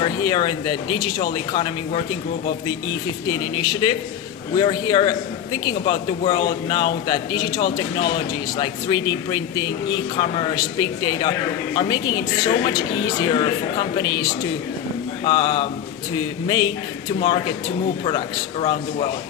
We're here in the Digital Economy Working Group of the E15 initiative. We're here thinking about the world now that digital technologies like 3D printing, e-commerce, big data are making it so much easier for companies to um, to make, to market, to move products around the world.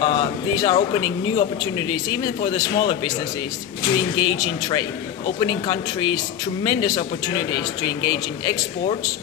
Uh, these are opening new opportunities, even for the smaller businesses, to engage in trade, opening countries tremendous opportunities to engage in exports,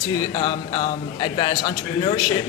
to um, um, advance entrepreneurship,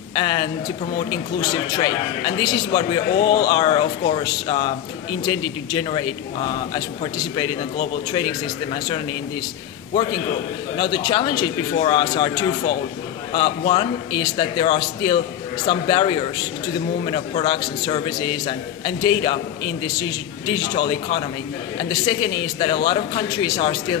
and to promote inclusive trade. And this is what we all are, of course, uh, intended to generate uh, as we participate in the global trading system and certainly in this working group. Now, the challenges before us are twofold. Uh, one is that there are still some barriers to the movement of products and services and, and data in this digital economy. And the second is that a lot of countries are still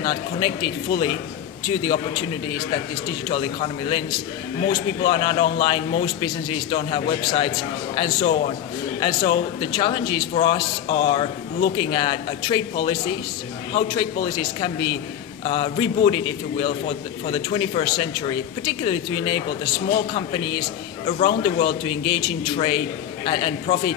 not connected fully to the opportunities that this digital economy lends. Most people are not online, most businesses don't have websites, and so on. And so the challenges for us are looking at uh, trade policies, how trade policies can be uh, rebooted, if you will, for the, for the 21st century, particularly to enable the small companies around the world to engage in trade and, and profit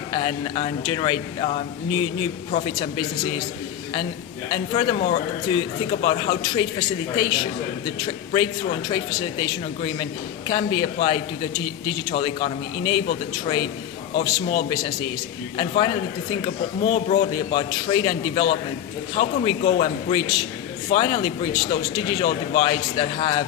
and, and generate um, new, new profits and businesses and, and furthermore, to think about how trade facilitation, the tra breakthrough on trade facilitation agreement, can be applied to the digital economy, enable the trade of small businesses. And finally, to think more broadly about trade and development. How can we go and bridge, finally bridge those digital divides that have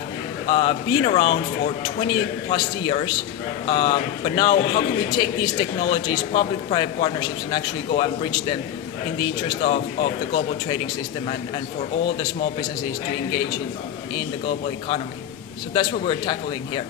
uh, been around for 20 plus years, uh, but now how can we take these technologies, public-private partnerships, and actually go and bridge them in the interest of, of the global trading system and, and for all the small businesses to engage in, in the global economy. So that's what we're tackling here.